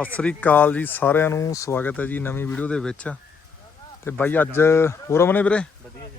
ਸਤਿ ਸ੍ਰੀ ਅਕਾਲ ਜੀ ਸਾਰਿਆਂ ਨੂੰ ਸਵਾਗਤ ਹੈ ਜੀ ਨਵੀਂ ਵੀਡੀਓ ਦੇ ਵਿੱਚ। ਤੇ ਬਾਈ ਅੱਜ ਹੋਰ ਅਮਨੇ ਵੀਰੇ?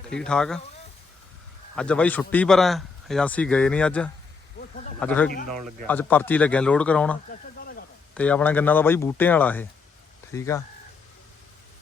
ਠੀਕ ਠਾਕ ਅੱਜ ਬਾਈ ਛੁੱਟੀ ਪਰ ਆ ਏਜੰਸੀ ਗਏ ਨਹੀਂ ਅੱਜ। ਅੱਜ ਫਿਰ ਅੱਜ ਪਰਚੀ ਲੱਗਿਆ ਲੋਡ ਕਰਾਉਣ। ਤੇ ਆਪਣਾ ਗੰਨਾ ਦਾ ਬਾਈ ਬੂਟਿਆਂ ਵਾਲਾ ਇਹ ਠੀਕ ਆ?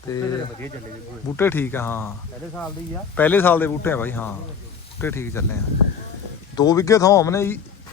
ਤੇ ਬੂਟੇ ਠੀਕ ਆ ਹਾਂ। ਪਹਿਲੇ ਸਾਲ ਦੀ ਆ। ਪਹਿਲੇ ਸਾਲ ਦੇ ਬੂਟੇ ਆ ਬਾਈ ਹਾਂ। ਬੂਟੇ ਠੀਕ ਚੱਲੇ ਆ। ਦੋ ਵਿਗੇ ਥਾਂ ਅਮਨੇ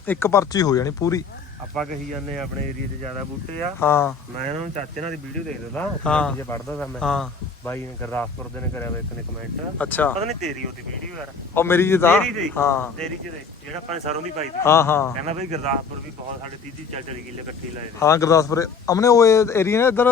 ਇੱਕ ਪਰਚੀ ਹੋ ਜਾਣੀ ਪੂਰੀ। ਆਪਾਂ ਕਹੀ ਜਾਂਦੇ ਆ ਆਪਣੇ ਏਰੀਆ 'ਚ ਜ਼ਿਆਦਾ ਬੂਟੇ ਆ। ਹਾਂ। ਮੈਂ ਇਹਨਾਂ ਨੂੰ ਚਾਚੇ ਨਾਲ ਦੀ ਵੀਡੀਓ ਦੇਖ ਦਿੰਦਾ ਹਾਂ। ਜੇ ਪੜਦਾ ਤਾਂ ਮੈਂ। ਹਾਂ। ਬਾਈ ਨੇ ਗੁਰਦਾਸਪੁਰ ਦੇ ਨੇ ਕਰਿਆ ਵਾ ਇੱਕ ਨੇ ਕਮੈਂਟ ਅੱਛਾ। ਪਤਾ ਨਹੀਂ ਤੇਰੀ ਉਹਦੀ ਵੀਡੀਓ ਯਾਰ। ਉਹ ਮੇਰੀ ਜੀ ਤਾਂ? ਤੇਰੀ ਦੀ। ਹਾਂ। ਤੇਰੀ ਚ ਦੇ। ਜਿਹੜਾ ਆਪਾਂ ਨੇ ਸਰੋਂ ਦੀ ਪਾਈ ਦੀ ਹਾਂ ਹਾਂ। ਕਹਿੰਦਾ ਬਈ ਗੁਰਦਾਸਪੁਰ ਵੀ ਬਹੁਤ ਸਾਡੇ 30 40 40 ਕਿੱਲੇ ਇਕੱਠੇ ਹੀ ਲਾਏ ਨੇ। ਹਾਂ ਗੁਰਦਾਸਪੁਰ। ਅਮਨੇ ਉਹ ਏਰੀਆ ਨੇ ਇੱਧਰ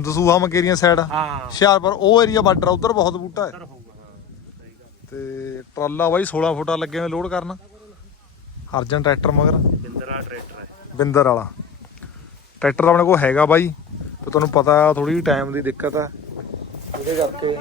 ਦਸੂਹਾ ਮਕੇਰੀਆਂ ਸਾਈਡ ਹਾਂ। ਹੁਸ਼ਿਆਰਪੁਰ ਉਹ ਏਰੀਆ ਬਾਰਡਰ ਉਧਰ ਬਹੁਤ ਬੂਟਾ ਹੈ। ਸਰ ਹੋਊਗਾ ਹਾਂ। ਸਹੀ ਗੱਲ। ਤੇ ਟਰਾਲਾ ਬਾਈ 16 ਫੁੱਟਾ ਲੱਗੇ ਹੋਏ ਲੋਡ ਕਰਨ। ਅਰਜਨ ਟਰੈਕਟਰ ਮਗਰ? ਬਿੰਦਰਾ ਟਰੈਕਟਰ ਹੈ। ਬਿੰਦਰ ਵਾਲਾ। ਟਰੈਕਟਰ ਆਪਣੇ ਕੋਲ ਹੈਗਾ ਬਾਈ ਤੇ ਤੁਹਾਨੂੰ ਪਤਾ ਥੋੜੀ ਟਾਈਮ ਦੀ ਦਿੱਕਤ ਹੈ। ਉਹਦੇ ਕਰਕੇ।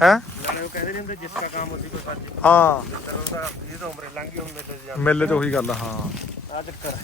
ਹੈ? ਨਾਲੇ ਉਹ ਕਹਿੰਦੇ ਨੇ ਹੁੰਦੇ ਜਿਸ ਦਾ ਕੰਮ ਉਸੇ ਕੋ ਸਾਜੀ ਹਾਂ। ਬਿੰਦਰ ਉਹਦਾ ਇਹ ਤਾਂ ਉਮਰੇ ਲੰਘ ਗਈ ਹੁਣ ਮੇਲੇ 'ਚ ਜਾ ਮੇਲੇ ਤੇ ਉਹੀ ਗੱਲ ਆ, ਹਾਂ। ਆ ਚੱਕਰ ਹੈ।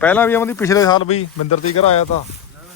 ਪਹਿਲਾਂ ਵੀ ਆਮਦੀ ਪਿਛਲੇ ਸਾਲ ਵੀ ਬਿੰਦਰ ਤੇ ਹੀ ਘਰ ਆਇਆ ਤਾਂ।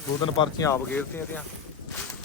ਦੋ ਤਿੰਨ ਪਰਚੀਆਂ ਆਪ ਗੇਰਤੀਆਂ ਤੀਆਂ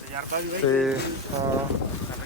ਤਜਰਬਾ ਵੀ ਬਾਈ। ਤੇ ਹਾਂ।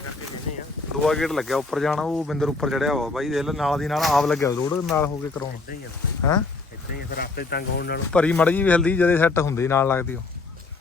ਕਰਕੇ ਆ। ਦੂਆ ਗੇਟ ਲੱਗਿਆ ਉੱਪਰ ਜਾਣਾ ਉਹ ਬਿੰਦਰ ਉੱਪਰ ਚੜਿਆ ਹੋਇਆ ਬਾਈ ਦੇਖ ਲੈ ਨਾਲ ਦੀ ਨਾਲ ਆਪ ਲੱਗਿਆ ਲੋਡ ਨਾਲ ਹੋ ਕੇ ਕਰਾਉਣ। ਇਦਾਂ ਹੀ ਆ ਹੈ? ਇਦਾਂ ਹੀ ਆ, ਫਿਰ ਰਸਤੇ ਤੰਗ ਹੋਣ ਨਾਲ। ਭਰੀ ਮੜ ਜੀ ਵੀ ਹਲਦੀ ਜਦੇ ਸੈੱਟ ਹੁੰਦੀ ਨਾਲ ਲੱਗਦੀ ਉਹ।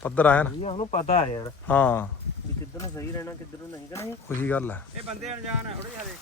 ਪੱਧਰ ਆਇਆ ਨਾ ਇਹ ਉਹਨੂੰ ਪਤਾ ਹੈ ਯਾਰ। ਹਾਂ। ਵੀ ਕਿੱਧਰ ਨੂੰ ਸਹੀ ਰਹਿਣਾ ਕਿੱਧਰ ਨੂੰ ਨਹੀਂ ਕਹਣਾ ਉਹੀ ਗੱਲ ਹੈ ਇਹ ਬੰਦੇ ਅਣਜਾਣ ਹੈ ਥੋੜੇ ਹਲੇ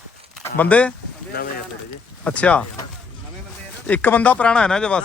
ਬੰਦੇ? ਨਵੇਂ ਆ ਥੋੜੇ ਜੇ ਅੱਛਾ। ਨਵੇਂ ਬੰਦੇ ਆ ਇੱਕ ਬੰਦਾ ਪੁਰਾਣਾ ਹੈ ਨਾ ਜੇ ਬਸ।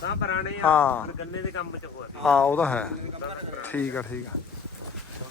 ਤਾਂ ਪੁਰਾਣੇ ਆ ਹਾਂ। ਫਿਰ ਗੰਨੇ ਦੇ ਕੰਮ 'ਚ ਹੋਆ ਸੀ ਹਾਂ ਉਹਦਾ ਹੈ। ਠੀਕ ਆ ਠੀਕ ਆ।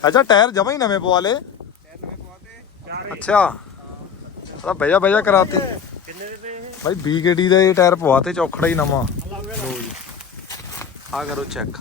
ਅੱਛਾ ਟਾਇਰ ਜਮਾ ਹੀ ਨਵੇਂ ਪਵਾ ਲੇ ਟਾਇਰ ਨਵੇਂ ਪਵਾਤੇ ਚਾਰੇ ਅੱਛਾ। ਉਹਦਾ ਬਈਆ ਬਈਆ ਕਰਾਤੀ। ਕਿੰਨੇ ਦੇ ਪਏ ਇਹ ਬਾਈ ਦਾ ਇਹ ਟਾਇਰ ਪਵਾਤੇ ਚੌਖੜਾ ਹੀ ਨਵਾਂ। ਲਓ ਜੀ ਆ ਕਰੋ ਚੈੱਕ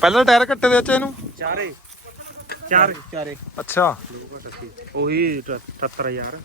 ਪਹਿਲਾਂ ਟਾਇਰ ਕੱਟੇ ਦੇ ਅੱਛਾ ਇਹਨੂੰ? ਚਾਰੇ। ਚਾਰ। ਚਾਰੇ। ਅੱਛਾ। ਉਹੀ 78000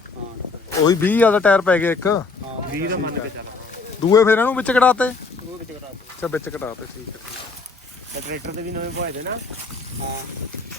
ਉਹੀ 20 ਦਾ ਟਾਇਰ ਪੈ ਗਿਆ ਇੱਕ। 20 ਦਾ ਮੰਨ ਕੇ ਚੱਲ। ਦੂਏ ਫਿਰ ਇਹਨੂੰ ਵਿੱਚ ਕਢਾਤੇ ਉਹ ਵਿੱਚ ਕਟਾ ਅੱਛਾ ਕਢਾਤੇ ਠੀਕ ਹੈ। ਤੇ ਟਰੈਕਟਰ ਦੇ ਵੀ ਨਵੇਂ ਪਵਾਏ ਦੇ ਨਾ। ਹਾਂ।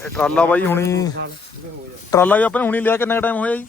ਇਹ ਟਰਾਲਾ ਬਾਈ ਹੁਣੀ ਹੋ ਟਰਾਲਾ ਵੀ ਆਪਣੇ ਹੁਣੀ ਲਿਆ ਕਿੰਨਾ ਟਾਈਮ ਹੋਇਆ ਜੀ?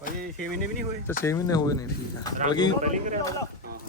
ਭਾਈ 6 ਮਹੀਨੇ ਵੀ ਨਹੀਂ ਹੋਏ। ਤੇ 6 ਮਹੀਨੇ ਹੋਏ ਨੇ ਠੀਕ ਹੈ। ਬਲਕਿ?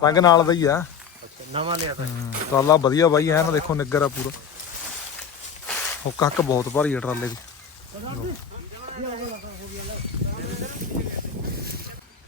ਰੰਗ ਨਾਲ ਦਾ ਹੀ ਆ। ਅੱਛਾ ਨਵਾਂ ਲਿਆ ਤਾਂ ਟਰਾਲਾ ਵਧੀਆ ਬਾਈ ਐ ਨਾ ਦੇਖੋ ਨਿੱਗਰ ਆ ਪੂਰਾ। ਹੁੱਕ ਹੱਕ ਬਹੁਤ ਭਾਰੀ ਆ ਟਰਾਲੇ ਦੀ।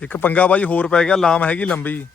ਇੱਕ ਪੰਗਾ ਬਾਈ ਹੋਰ ਪੈ ਗਿਆ ਲਾਮ ਹੈਗੀ ਲੰਬੀ।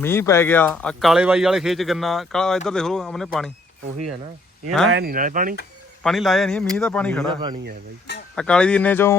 ਮੀਂਹ ਪੈ ਗਿਆ ਆ ਕਾਲੇ ਬਾਈ ਵਾਲੇ ਖੇਚ ਗੰਨਾ ਕਾਲਾ ਇੱਧਰ ਦੇਖ ਲਓ ਆਪਣੇ ਪਾਣੀ। ਉਹੀ ਹੈ ਨਾ ਇਹ ਲਾਇਆ ਨਹੀਂ ਨਾਲੇ ਪਾਣੀ। ਪਾਣੀ ਲਾਇਆ ਨਹੀਂ ਮੀਂਹ ਦਾ ਪਾਣੀ ਖੜਾ। ਪਾਣੀ ਹੈ ਬਾਈ। ਆ ਕਾਲੀ ਦੀ ਇੰਨੇ ਚੋਂ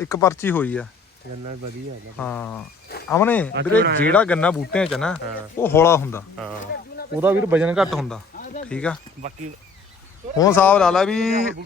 ਇੱਕ ਪਰਚੀ ਹੋਈ ਆ। ਗੰਨਾ ਵਧੀਆ ਹੈ। ਹਾਂ ਅਮਨੇ ਵੀਰੇ ਜਿਹੜਾ ਗੰਨਾ ਬੂਟਿਆਂ ਚ ਨਾ। ਉਹ ਹੌਲਾ ਹੁੰਦਾ। ਹਾਂ। ਉਹਦਾ ਵੀਰ ਵਜਨ ਘੱਟ ਹੁੰਦਾ। ਠੀਕ ਆ। ਬਾਕੀ ਹੁਣ ਹਿਸਾਬ ਲਾ ਲਾ ਵੀ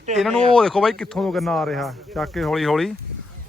ਇਹਨਾਂ ਨੂੰ ਉਹ ਦੇਖੋ ਬਾਈ ਕਿੱਥੋਂ ਤੋਂ ਗੰਨਾ ਆ ਰਿਹਾ ਚੱਕ ਕੇ ਹੌਲੀ ਹੌਲੀ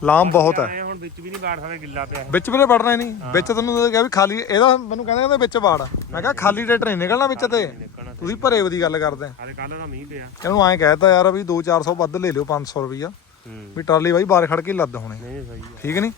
ਲਾਮ ਬਹੁਤ ਹੈ। ਹੁਣ ਵਿੱਚ ਵੀ ਨਹੀਂ ਬਾੜ ਸਕਦੇ ਗਿੱਲਾ ਪਿਆ। ਵਿੱਚ ਵੀਰੇ ਵੜਨਾ ਹੀ ਨਹੀਂ। ਵਿੱਚ ਤੈਨੂੰ ਕਿਹਾ ਵੀ ਖਾਲੀ ਇਹਦਾ ਮੈਨੂੰ ਕਹਿੰਦੇ ਕਹਿੰਦੇ ਵਿੱਚ ਵਾੜ। ਮੈਂ ਕਿਹਾ ਖਾਲੀ ਟਰੈਕਟਰ ਨਹੀਂ ਨਿਕਲਣਾ ਵਿੱਚ ਤੇ। ਨਿਕਲਣਾ ਤੁਸੀਂ ਭਰੇ ਦੀ ਗੱਲ ਕਰਦੇ ਹਾਲੇ ਕੱਲ ਦਾ ਮੀਂਹ ਪਿਆ। ਇਹਨੂੰ ਐਂ ਕਹਿਤਾ ਯਾਰ ਵੀ 2-400 ਵੱਧ ਲੈ ਲਿਓ 500 ਰੁਪਈਆ। ਹੂੰ। ਵੀ ਟਰਾਲੀ ਬਾਈ ਬਾਹਰ ਖੜ ਕੇ ਲੱਦ ਹੋਣੇ। ਨਹੀਂ ਸਹੀ ਹੈ ਠੀਕ ਨਹੀਂ?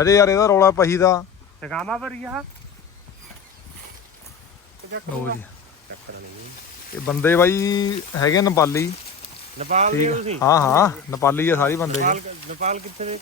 ਹਜੇ ਯਾਰ ਇਹਦਾ ਰੌਲਾ ਪਹੀ ਦਾ ਟਕਾਮਾ ਭਰੀ ਆ। ਲਓ ਜੀ। ਚੱਕਰ ਨਹੀਂ। ਇਹ ਬੰਦੇ ਬਾਈ ਹੈਗੇ ਨੇਪਾਲੀ। ਨੇਪਾਲ ਦੇ ਤੁਸੀਂ? ਹਾਂ ਹਾਂ ਨੇਪਾਲੀ ਆ ਸਾਰੇ ਬੰਦੇ ਨੇਪਾਲ ਨੇਪਾਲ ਕਿੱਥੇ ਦੇ?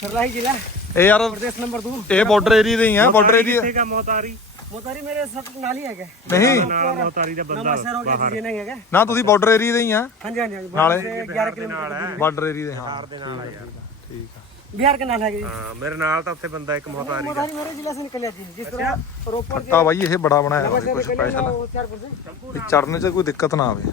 ਸਰਲਾਈ ਜ਼ਿਲ੍ਹਾ। ਇਹ ਯਾਰ ਪ੍ਰਦੇਸ਼ ਨੰਬਰ 2 ਇਹ ਬਾਰਡਰ ਏਰੀਆ ਦੇ ਹੀ ਆ ਬਾਰਡਰ ਏਰੀਆ ਕਿੱਥੇ ਦਾ ਮੋਤਾਰੀ? ਮੋਤਾਰੀ ਮੇਰੇ ਸਭ ਨਾਲ ਹੀ ਹੈਗਾ। ਨਹੀਂ। ਮੋਤਾਰੀ ਦਾ ਬੰਦਾ ਬਾਹਰ। ਨਾ ਤੁਸੀਂ ਬਾਰਡਰ ਏਰੀਆ ਦੇ ਹੀ ਆ। ਹਾਂਜੀ ਹਾਂਜੀ ਨਾਲੇ? 11 ਕਿਲੋਮੀਟਰ ਬਾਰਡਰ ਏਰੀਆ ਦੇ ਹਾਂ। ਬਿਹਾਰ ਦੇ ਨਾਲ ਆ ਯਾਰ ਠੀਕ ਆ। ਬਿਹਾਰ ਦੇ ਨਾਲ ਹੈ ਹਾਂ ਮੇਰੇ ਨਾਲ ਤਾਂ ਉੱਥੇ ਬੰਦਾ ਇੱਕ ਮੋਤਾਰੀ ਮੋਤਾਰੀ ਮੇਰੇ ਜ਼ਿਲ੍ਹਾ ਸੇ ਨਿਕਲਿਆ ਜੀ। ਜਿਸ ਤਰ੍ਹਾਂ ਰੋਪੜ ਦਾ ਬਾਈ ਇਹ ਬੜਾ ਬਣਾਇਆ ਹੋਇਆ ਕੁਝ ਸਪੈਸ਼ਲ ਇਹ 'ਚ ਕੋਈ ਦਿੱਕਤ ਨਾ ਆਵੇ।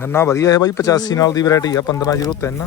ਗੰਨਾ ਵਧੀਆ ਹੈ ਬਾਈ 85 ਨਾਲ ਦੀ ਵੈਰਾਈਟੀ ਆ 1503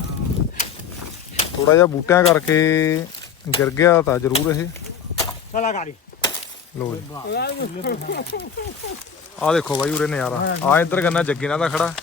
ਥੋੜਾ ਜਿਹਾ ਬੂਟਿਆਂ ਕਰਕੇ ਗਿਰ ਗਿਆ ਤਾਂ ਜ਼ਰੂਰ ਇਹ। ਕਲਾਕਾਰੀ। ਲੋ ਆ ਦੇਖੋ ਬਾਈ ਉਰੇ ਨਿਆਰਾ। ਆ ਇੱਧਰ ਗੰਨਾ ਜੱਗੇ ਨਾਲ ਦਾ ਖੜਾ।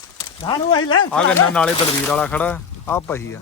ਆ ਗੰਨਾ ਨਾਲੇ ਦਲਵੀਰ ਵਾਲਾ ਖੜਾ। ਆ ਪਹੀ ਆ।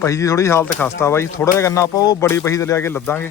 ਪਹੀ ਦੀ ਥੋੜੀ ਹਾਲਤ ਖਸਤਾ ਬਾਈ। ਥੋੜਾ ਜਿਹਾ ਗੰਨਾ ਆਪਾਂ ਉਹ ਬੜੀ ਪਹੀ ਤੇ ਲਿਆ ਕੇ ਲੱਦਾਂਗੇ।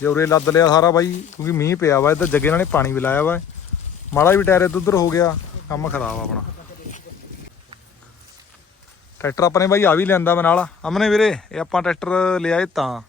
ਜੇ ਉਰੇ ਲੱਦ ਲਿਆ ਸਾਰਾ ਬਾਈ ਕਿਉਂਕਿ ਮੀਂਹ ਪਿਆ ਵਾ ਇੱਧਰ ਜੱਗੇ ਨਾਲੇ ਪਾਣੀ ਵੀ ਲਾਇਆ ਵਾ। ਮਾੜਾ ਵੀ ਟਾਇਰ ਇੱਧਰ ਉੱਧਰ ਹੋ ਗਿਆ। ਕੰਮ ਖਰਾਬ ਆ ਆਪਣਾ। ਟਰੈਕਟਰ ਆਪਣੇ ਬਾਈ ਆ ਵੀ ਲੈਂਦਾ ਮੈਂ ਨਾਲ। ਅਮਨੇ ਵੀਰੇ ਇਹ ਆਪਾਂ ਟਰੈਕਟਰ ਲਿਆਏ ਤਾਂ।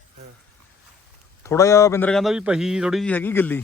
ਥੋੜਾ ਜਿਹਾ ਬਿੰਦਰ ਕਹਿੰਦਾ ਵੀ ਪਹੀ ਥੋੜੀ ਜੀ ਹੈਗੀ ਗਿੱਲੀ।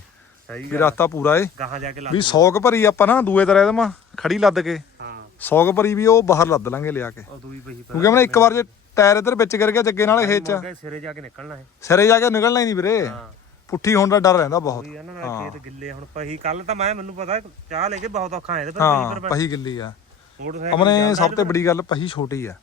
ਸਹੀ ਵੀ ਰਸਤਾ ਪੂਰਾ ਏ। ਗਾਹਾਂ ਜਾ ਕੇ ਲਾ ਵੀ 100 ਕ ਭਰੀ ਆਪਾਂ ਨਾ ਦੂਏ ਤਰ੍ਹਾਂ ਇਹਦੇ ਖੜੀ ਲੱਦ ਕੇ। ਹਾਂ। 100 ਕ ਭਰੀ ਵੀ ਉਹ ਬਾਹਰ ਲੱਦ ਲਾਂਗੇ ਲਿਆ ਕੇ। ਉਹ ਦੂਈ ਪਈ ਕਿਉਂਕਿ ਮੈਂ ਇੱਕ ਵਾਰ ਜੇ ਟਾਇਰ ਇੱਧਰ ਵਿੱਚ ਗਿਰ ਗਿਆ ਜੱਗੇ ਨਾਲ ਖੇਤ ਚ। ਅੱਗੇ ਸਿਰੇ ਜਾ ਕੇ ਨਿਕਲਣਾ ਹੈ। ਸਿਰੇ ਜਾ ਕੇ ਨਿਕਲਣਾ ਹੀ ਨਹੀਂ ਵੀਰੇ। ਹਾਂ। ਪੁੱਠੀ ਹੋਣ ਦਾ ਡਰ ਰਹਿੰਦਾ ਬਹੁਤ। ਉਹੀ ਆ ਨਾ ਨਾਲੇ ਖੇਤ ਗਿੱਲੇ ਹੁਣ ਪਹੀ ਕੱਲ ਤਾਂ ਮੈਂ ਮੈਨੂੰ ਪਤਾ ਚਾਹ ਲੈ ਕੇ ਬਹੁਤ ਔਖਾ ਹੈ ਇਹਦੇ ਪਰ ਹਾਂ ਪਹੀ ਗਿੱਲੀ ਆ। ਮੋਟਰਸਾਈਕਲ ਅਮਨੇ ਸਭ ਤੋਂ ਵੱਡੀ ਗੱਲ ਪਹੀ ਛੋਟੀ ਆ।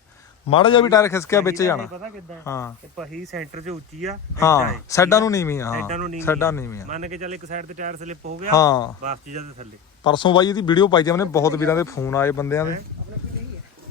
ਮਾੜਾ ਜਿਹਾ ਵੀ ਟਾਇਰ ਖਿਸਕਿਆ ਵਿੱਚ ਜਾਣਾ। ਪਤਾ ਕਿੱਦਾਂ। ਹਾਂ। ਇਹ ਪਹੀ ਸੈਂਟਰ 'ਚ ਉੱਚੀ ਆ ਹਾਂ ਸਾਈਡਾਂ ਨੂੰ ਨੀਵੀਂ ਆ ਹਾਂ ਸਾਈਡਾਂ ਨੀਵੀਂ ਆ। ਮੰਨ ਕੇ ਚੱਲ ਇੱਕ ਸਾਈਡ ਤੇ ਟਾਇਰ ਸਲਿੱਪ ਹੋ ਗਿਆ ਹਾਂ। ਬਸ ਚੀਜ਼ਾਂ ਦੇ ਥੱਲੇ। ਪਰਸੋਂ ਬਾਈ ਇਹਦੀ ਵੀਡੀਓ ਪਾਈ ਜਾਂਦੇ ਬਹੁਤ ਵੀਰਾਂ ਦੇ ਫੋਨ ਆਏ ਬੰਦਿਆਂ ਦੇ।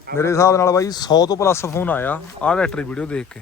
ਮੇਰੇ ਹਿਸਾਬ ਨਾਲ ਬਾਈ 100 ਤੋਂ ਪਲੱਸ ਫੋਨ ਆਇਆ ਆਹ ਟਰੈਕਟਰ ਦੀ ਵੀਡੀਓ ਦੇਖ ਕੇ।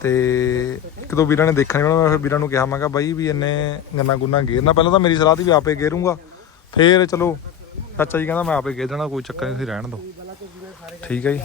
ਤੇ ਇੱਕ ਦੋ ਵੀਰਾਂ ਨੇ ਦੇਖਣੀ ਉਹਨਾਂ ਮੈਂ ਫਿਰ ਵੀਰਾਂ ਨੂੰ ਕਿਹਾ ਮੈਂ ਕਿਹਾ ਬਾਈ ਵੀ ਇੰਨੇ ਗੰਨਾ ਗੁੰਨਾ ਗੇਰਨਾ ਪਹਿਲਾਂ ਤਾਂ ਮੇਰੀ ਸਲਾਹ ਸੀ ਵੀ ਆਪੇ ਗੇਰੂੰਗਾ। ਫੇਰ ਚਲੋ ਚਾਚਾ ਜੀ ਕਹਿੰਦਾ ਮੈਂ ਆਪੇ ਗੇਰ ਦੇਣਾ ਕੋਈ ਚੱਕਰ ਨਹੀਂ ਤੁਸੀਂ ਰਹਿਣ ਦਿਓ। ਠੀਕ ਹੈ ਜੀ।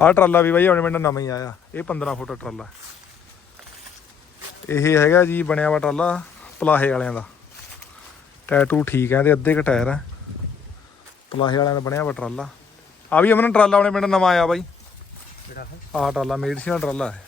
ਆਹ ਟਰਾਲਾ ਵੀ ਬਾਈ ਆਪਣੇ ਪਿੰਡ ਨਵਾਂ ਹੀ ਆਇਆ। ਇਹ 15 ਫੁੱਟ ਟਰਾਲਾ। ਇਹ ਹੈਗਾ ਜੀ ਬਣਿਆ ਵਾ ਟਰਾਲਾ ਪਲਾਹੇ ਵਾਲਿਆਂ ਦਾ। ਟੈਟੂ ਠੀਕ ਹੈ ਤੇ ਅੱਧੇ ਕ ਟਾਇਰ ਹੈ। ਪਲਾਹੇ ਵਾਲਿਆਂ ਦਾ ਬਣਿਆ ਵਾ ਟਰਾਲਾ। ਆ ਵੀ ਅਮਨ ਟਰਾਲਾ ਆਪਣੇ ਪਿੰਡ ਨਵਾਂ ਆਇਆ ਬਾਈ। ਹੈ? ਆਹ ਟਰਾਲਾ ਮੇਡਸੀ ਦਾ ਟਰਾਲਾ ਹੈ।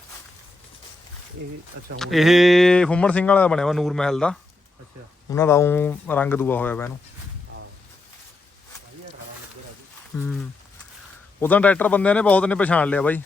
ਇਹ ਅੱਛਾ ਹੁਣ ਇਹ ਫੁੰਮਣ ਸਿੰਘ ਵਾਲਾ ਦਾ ਬਣਿਆ ਵਾ ਨੂਰ ਮਹਿਲ ਦਾ। ਅੱਛਾ। ਉਹਨਾਂ ਦਾ ਉਹ ਰੰਗ ਦੂਆ ਹੋਇਆ ਵਾ ਇਹਨੂੰ। ਹੂੰ। ਉਦੋਂ ਟਰੈਕਟਰ ਬੰਦਿਆਂ ਨੇ ਬਹੁਤ ਨੇ ਪਛਾਣ ਲਿਆ ਬਾਈ।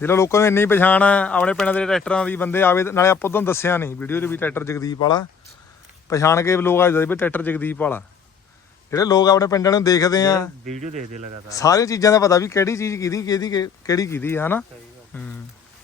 ਜਿਹੜਾ ਲੋਕਾਂ ਨੂੰ ਇੰਨੀ ਪਛਾਣ ਹੈ ਆਪਣੇ ਪਿੰਡ ਦੇ ਟਰੈਕਟਰਾਂ ਦੀ ਬੰਦੇ ਆਵੇ ਨਾਲੇ ਆਪਾਂ ਉਦੋਂ ਦੱਸਿਆ ਨਹੀਂ ਵੀਡੀਓ 'ਚ ਵੀ ਟਰੈਕਟਰ ਜਗਦੀਪ ਵਾਲਾ। ਪਛਾਣ ਕੇ ਲੋਕ ਆ ਜਾਂਦੇ ਵੀ ਟਰੈਕਟਰ ਜਗਦੀਪ ਵਾਲਾ। ਜਿਹੜੇ ਲੋਕ ਆਪਣੇ ਪਿੰਡਾਂ ਨੂੰ ਦੇਖਦੇ ਆ ਵੀਡੀਓ ਦੇਖਦੇ ਲਗਾਤਾਰ। ਸਾਰੀਆਂ ਚੀਜ਼ਾਂ ਦਾ ਪਤਾ ਵੀ ਕਿਹੜੀ ਚੀਜ਼ ਕਿਹਦੀ ਕਿਹਦੀ ਕਿਹੜੀ ਕਿਹਦੀ ਆ ਹਨਾ?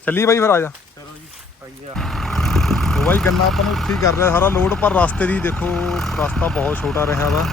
ਚੱਲੀ ਬਾਈ ਫਿਰ ਆ ਜਾ। ਆ ਉਹ ਬਾਈ ਗੰਨਾ ਆਪਾਂ ਨੂੰ ਉੱਥੇ ਹੀ ਕਰ ਰਿਹਾ ਸਾਰਾ ਲੋਡ ਪਰ ਰਸਤੇ ਦੀ ਦੇਖੋ ਰਸਤਾ ਬਹੁਤ ਛੋਟਾ ਰਿਹਾ ਵਾ।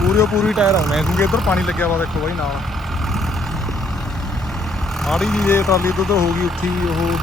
ਪੂਰੇ ਪੂਰੀ ਟਾਇਰ ਆਉਣੇ ਆ ਕਿਉਂਕਿ ਇੱਧਰ ਪਾਣੀ ਲੱਗਿਆ ਵਾ ਦੇਖੋ ਬਾਈ ਨਾਲ। ਆੜੀ ਜੀ ਜੇ ਟਰਾਲੀ ਤੋਂ ਹੋ ਗਈ ਉੱਥੀ ਉਹ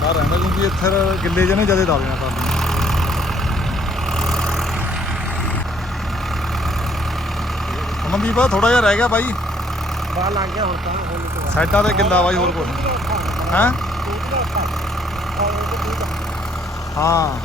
ਬਾਹਰ ਰਹਿੰਦਾ ਕਿਉਂਕਿ ਇੱਥੇ ਗਿੱਲੇ ਜਿਹਨੇ ਜ਼ਿਆਦਾ ਦਾਲੀਆਂ ਟਰਾਲੀ। ਅਮਨਦੀਪ ਥੋੜਾ ਜਿਹਾ ਰਹਿ ਗਿਆ ਬਾਈ। ਬਾਹਰ ਲੰਘ ਗਿਆ ਤਾਂ ਹੁਣ ਤੋਂ ਸਾਈਡਾਂ ਤੇ ਗਿੱਲਾ ਬਾਈ ਹੋਰ ਕੁਝ ਹੈਂ? ਹਾਂ।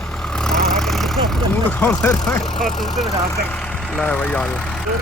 ਤੂੰ ਲਗਾਉਂਦੇ ਰਹਿ ਤੂੰ ਤੇ ਵਿਖਾ ਦੇ ਲੈ ਬਾਈ, ਆ ਜਾ।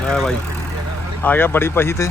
ਲੈ ਬਾਈ। ਆ ਗਿਆ, ਬੜੀ ਪਹੀ ਤੇ।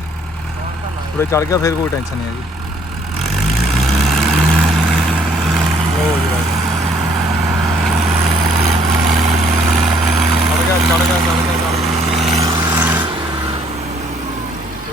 ਉਰੇ ਚੜ ਗਿਆ, ਫਿਰ ਕੋਈ ਟੈਨਸ਼ਨ ਨਹੀਂ ਹੈਗੀ ਲਓ ਜੀ ਬਾਈ ਚੜ ਗਿਆ ਚੜ ਗਿਆ ਚੜ ਗਿਆ ਚੜ ਗਿਆ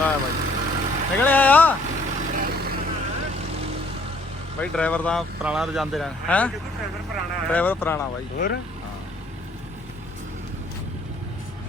ਲੈ ਬਾਈ ਨਿਕਲ ਆਇਆ ਬਾਈ ਡਰਾਈਵਰ ਦਾ ਪੁਰਾਣਾ ਰਜਾਂਦੇ ਰਹਿਣ। ਹੈ? ਡਰਾਈਵਰ ਪੁਰਾਣਾ ਹੈ ਡਰਾਈਵਰ ਪੁਰਾਣਾ ਬਾਈ। ਹੋਰ?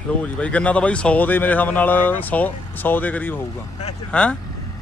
ਲੋ ਜੀ ਬਾਈ ਗੰਨਾ ਤਾਂ ਬਾਈ 100 ਦੇ ਮੇਰੇ ਹਿਸਾਬ ਨਾਲ 100 100 ਦੇ ਕਰੀਬ ਹੋਊਗਾ। ਹੈ?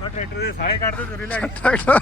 ਮੈਂ ਟਰੈਕਟਰ ਦੇ ਸਾਏ ਕੱਢਦੇ ਤੁਰੇ ਲੈ ਗਏ ਟਰੈਕਟਰ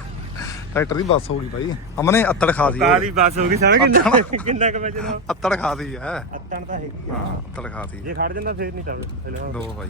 ਟਰੈਕਟਰ ਦੀ ਬੱਸ ਹੋ ਗਈ ਬਾਈ। ਅਮਨੇ ਅੱਤੜ ਖਾ ਦੀ ਕਾਦੀ ਬੱਸ ਹੋ ਗਈ ਸਾਰਾ ਕਿੰਨਾ ਕਿੰਨਾ ਕੁ ਵਜਨ ਅੱਤੜ ਖਾ ਦੀ ਹੈ। ਅੱਤਣ ਤਾਂ ਆ। ਹਾਂ ਅੱਤੜ ਖਾ ਦੀ। ਜੇ ਖੜ ਜਾਂਦਾ ਫੇਰ ਨਹੀਂ ਫਿਲਹਾਲ ਲੋ ਬਾਈ।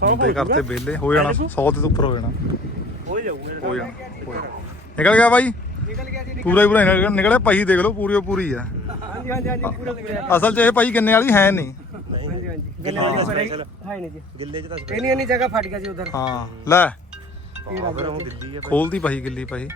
ਸੌ ਹੁੰਦੇ ਕਰਤੇ ਵਿਹਲੇ ਹੋ ਜਾਣਾ। 100 ਦੇ ਤੋਂ ਉੱਪਰ ਹੋ ਜਾਣਾ। ਹੋ ਜਾਊਗਾ। ਹੋ ਹੋ ਜਾਣਾ। ਨਿਕਲ ਗਿਆ ਬਾਈ? ਨਿਕਲ ਗਿਆ ਜੀ ਪੂਰਾ ਹੀ ਪੂਰਾ ਨਿਕਲ ਗਿਆ। ਨਿਕਲਿਆ ਪਹੀ ਦੇਖ ਲਓ ਪੂਰੀ ਓ ਪੂਰੀ ਆ। ਹਾਂਜੀ ਹਾਂਜੀ ਹਾਂਜੀ ਪੂਰਾ ਪੂਰਾ ਅਸਲ 'ਚ ਇਹ ਭਾਈ ਕਿੰਨੇ ਵਾਲੀ ਹੈ ਨਹੀਂ। ਹਾਂਜੀ ਹਾਂਜੀ। ਗੱਲੇ ਵਾਲੀ ਸਪੈਸ਼ਲ। ਹੈ ਨਹੀਂ ਜੀ। ਗਿੱਲੇ ਚ ਤਾਂ ਇੰਨੀ ਇੰਨੀ ਜਗ੍ਹਾ ਫਟ ਗਿਆ ਜੀ ਉਧਰ। ਹਾਂ ਲੈ। ਫਿਰ ਉਹ ਦਿੱਲੀ ਹੈ ਖੋਲਦੀ ਪਹੀ ਗਿੱਲੀ ਪਹੀ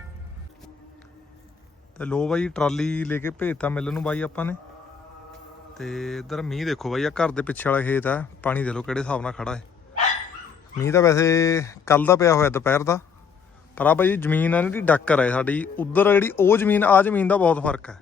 ਤੇ ਲੋ ਬਾਈ ਟਰਾਲੀ ਲੈ ਕੇ ਭੇਜਤਾ ਮਿਲ ਨੂੰ ਬਾਈ ਆਪਾਂ ਨੇ। ਤੇ ਇਧਰ ਮੀਂਹ ਦੇਖੋ ਬਾਈ ਆ ਘਰ ਦੇ ਪਿੱਛੇ ਵਾਲਾ ਖੇਤ ਆ। ਪਾਣੀ ਦੇ ਲੋ ਕਿਹੜੇ ਹਿਸਾਬ ਨਾਲ ਖੜਾ ਹੈ। ਮੀਂਹ ਤਾਂ ਵੈਸੇ ਕੱਲ ਦਾ ਪਿਆ ਹੋਇਆ ਦੁਪਹਿਰ ਦਾ। ਪਰ ਆ ਬਾਈ ਜ਼ਮੀਨ ਆ ਜਿਹੜੀ ਡੱਕਰ ਹੈ ਸਾਡੀ। ਉਧਰ ਜਿਹੜੀ ਉਹ ਜ਼ਮੀਨ ਆ ਜ਼ਮੀਨ ਦਾ ਬਹੁਤ ਫ਼ਰਕ ਹੈ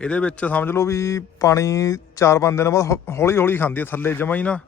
ਇਹਦੇ ਵਿੱਚ ਸਮਝ ਲਓ ਵੀ ਪਾਣੀ 4-5 ਦਿਨ ਬਾਅਦ ਹੌਲੀ ਹੌਲੀ ਖਾਂਦੀ ਹੈ ਥੱਲੇ ਜਮਾ ਹੀ ਨਾ।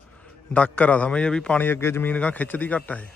ਡੱਕਰ ਆ ਸਮਝ ਵੀ ਪਾਣੀ ਅੱਗੇ ਜ਼ਮੀਨ ਗਾ ਖਿੱਚਦੀ ਘੱਟ ਹੈ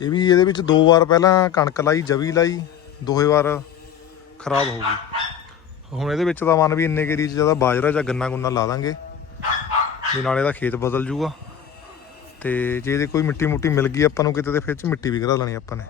ਇਹ। ਵੀ ਇਹਦੇ ਵਿੱਚ ਦੋ ਵਾਰ ਪਹਿਲਾਂ ਕਣਕ ਲਾਈ, ਜਵੀ ਲਾਈ, ਦੋਹੇ ਵਾਰ ਖਰਾਬ ਹੋ ਗਈ। ਹੁਣ ਇਹਦੇ ਵਿੱਚ ਤਾਂ ਮਨ ਵੀ ਇੰਨੇ ਏਰੀਏ 'ਚ ਜ਼ਿਆਦਾ ਬਾਜਰਾ ਜਾਂ ਗੰਨਾ ਗੁੰਨਾ ਲਾ ਦਾਂਗੇ। ਵੀ ਨਾਲੇ ਦਾ ਖੇਤ ਬਦਲ ਜੂਗਾ। ਤੇ ਜੇ ਇਹਦੇ ਕੋਈ ਮਿੱਟੀ ਮੁੱਟੀ ਮਿਲ ਗਈ ਆਪਾਂ ਨੂੰ ਕਿਤੇ ਤੇ ਫਿਰ ਚ ਮਿੱਟੀ ਵੀ ਘਰਾ ਲੈਣੀ ਆਪਾਂ ਨੇ।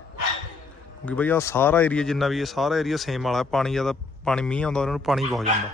ਕਿਉਂਕਿ ਬਈ ਆ ਸਾਰਾ ਏਰੀਆ ਜਿੰਨਾ ਵੀ ਇਹ ਸਾਰਾ ਏਰੀਆ ਸੇਮ ਵਾਲਾ, ਪਾਣੀ ਜ਼ਿਆਦਾ ਪਾਣੀ ਮੀਂਹ ਆਉਂਦਾ ਉਹਨਾਂ ਨੂੰ ਪਾਣੀ ਬਹੁਤ ਜਾਂਦਾ।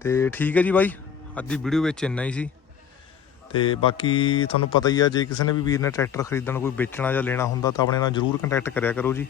ਤੇ ਠੀਕ ਹੈ ਜੀ ਬਾਈ, ਅੱਜ ਦੀ ਵੀਡੀਓ ਵਿੱਚ ਇੰਨਾ ਹੀ ਸੀ। ਤੇ ਬਾਕੀ ਤੁਹਾਨੂੰ ਪਤਾ ਹੀ ਆ, ਜੇ ਕਿਸੇ ਨੇ ਵੀ ਵੀਰ ਨੇ ਟਰੈਕਟਰ ਖਰੀਦਣ ਕੋਈ ਵੇਚਣਾ ਜਾਂ ਲੈਣਾ ਹੁੰਦਾ ਤਾਂ ਆਪਣੇ ਨਾਲ ਜਰੂਰ ਕੰਟੈਕਟ ਕਰਿਆ ਕਰੋ ਜੀ।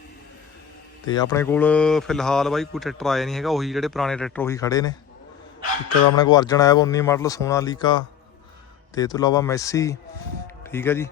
ਤੇ ਆਪਣੇ ਕੋਲ ਫਿਲਹਾਲ ਬਾਈ ਕੋਈ ਟਰੈਕਟਰ ਆਇਆ ਨਹੀਂ ਹੈਗਾ, ਉਹੀ ਜਿਹੜੇ ਪੁਰਾਣੇ ਟਰੈਕਟਰ ਉਹੀ ਖੜੇ ਨੇ। ਇੱਕ ਤਾਂ ਆਪਣੇ ਕੋਲ ਅਰਜਨ ਆਇਆ ਵਾ 19 ਮਾਡਲ ਸੋਨਾਲੀਕਾ ਤੇ ਇਹ ਤੋਂ ਇਲਾਵਾ ਮੈਸੀ, ਠੀਕ ਹੈ ਜੀ।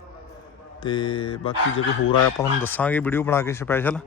ਤੇ ਬਾਕੀ ਜੇ ਕੋਈ ਹੋਰ ਆਇਆ, ਆਪਾਂ ਤੁਹਾਨੂੰ ਦੱਸਾਂਗੇ ਵੀਡੀਓ ਬਣਾ ਕੇ ਸਪੈਸ਼ਲ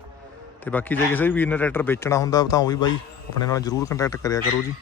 ਤੇ ਬਾਕੀ ਜੇ ਕਿਸੇ ਵੀ ਵੀਰ ਨੇ ਟਰੈਕਟਰ ਵੇਚਣਾ ਹੁੰਦਾ, ਤਾਂ ਉਹ ਵੀ ਬਾਈ ਆਪਣੇ ਨਾਲ ਜਰੂਰ ਕੰਟੈਕਟ ਕਰਿਆ ਕਰੋ ਜੀ।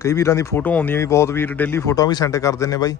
ਕਈ ਵੀਰਾਂ ਦੀ ਫੋਟੋ ਆਉਂਦੀਆਂ ਵੀ ਬਹੁਤ, ਵੀਰ ਡੇਲੀ ਫੋਟੋਆਂ ਵੀ ਸੈਂਡ ਕਰਦੇ ਨੇ ਬਾਈ।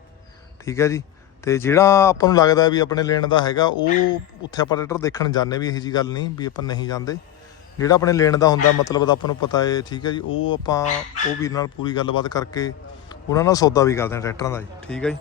ਠੀਕ ਹੈ ਜੀ। ਤੇ ਜਿਹੜਾ ਆਪਾਂ ਨੂੰ ਲੱਗਦਾ ਵੀ ਆਪਣੇ ਲੈਣ ਦਾ ਹੈਗਾ, ਉਹ ਉੱਥੇ ਆਪਾਂ ਟਰੈਕਟਰ ਦੇਖਣ ਜਾਂਦੇ ਵੀ, ਇਹੋ ਜੀ ਗੱਲ ਨਹੀਂ ਵੀ ਆਪਾਂ ਨਹੀਂ ਜਾਂਦੇ। ਜਿਹੜਾ ਆਪਣੇ ਲੈਣ ਦਾ ਹੁੰਦਾ, ਮਤਲਬ ਦਾ ਆਪਾਂ ਨੂੰ ਪਤਾ ਹੈ ਠੀਕ ਹੈ ਜੀ। ਉਹ ਆਪਾਂ, ਉਹ ਵੀਰ ਨਾਲ ਪੂਰੀ ਗੱਲਬਾਤ ਕਰਕੇ ਉਹਨਾਂ ਨਾਲ ਸੌਦਾ ਵੀ ਕਰਦੇ ਆ ਟਰੈਕਟਰਾਂ ਦਾ ਜੀ, ਠੀਕ ਹੈ ਜੀ?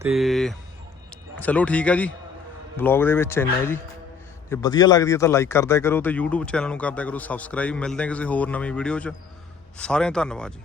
ਤੇ ਚਲੋ ਠੀਕ ਆ ਜੀ ਵਲੌਗ ਦੇ ਵਿੱਚ ਇੰਨਾ ਹੈ ਜੀ। ਜੇ ਵਧੀਆ ਲੱਗਦੀ ਹੈ ਤਾਂ ਲਾਈਕ ਕਰਦਿਆ ਕਰੋ ਤੇ YouTube ਚੈਨਲ ਨੂੰ ਕਰਦਿਆ ਕਰੋ ਸਬਸਕ੍ਰਾਈਬ ਮਿਲਦੇ ਹਾਂ ਕਿਸੇ ਹੋਰ ਨਵੀਂ ਵੀਡੀਓ 'ਚ। ਸਾਰਿਆਂ ਦਾ ਧੰਨਵਾਦ ਜੀ।